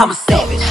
I'm a savage.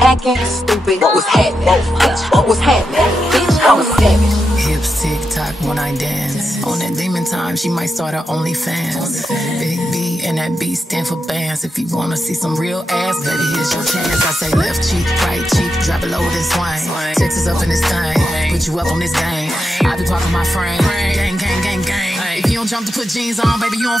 Acting stupid. What was happening? Bitch, what was happening? Bitch, I'm a savage. Hips tick tock when I dance. On that demon time, she might start her OnlyFans. Big B and that B stand for bands. If you wanna see some real ass, baby, here's your chance. I say left cheek, right cheek, drop it low then swing. Texas up in this thing, put you up on this game. I be parking my frame, gang, gang, gang, gang. If you don't jump to put jeans on, baby, you don't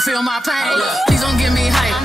feel my pain. Please don't give me hype.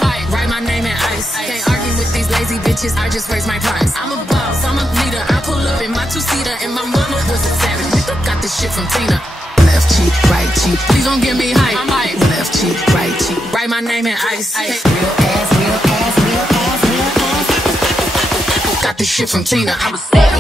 Bitches. I just raise my price. I'm a boss. I'm a leader. I pull up in my two seater, and my mama was a savage. Got this shit from Tina. Left cheek, right cheek. Please don't give me hype. Left cheek, right cheek. Write my name in ice. Real ass, real ass, real ass, real ass. Got this shit from Tina. I'm a savage.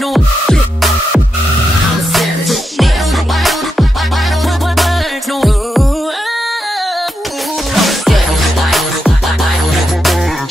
No. I'm a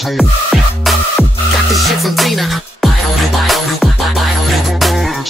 Got this shit from Tina.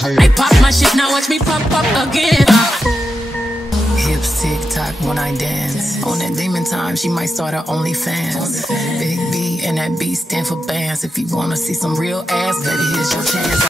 I pop my shit, now watch me pop up again. Hips tick tock when I dance. On that demon time, she might start her OnlyFans. Big B and that B stand for bands. If you wanna see some real ass, baby, here's your chance.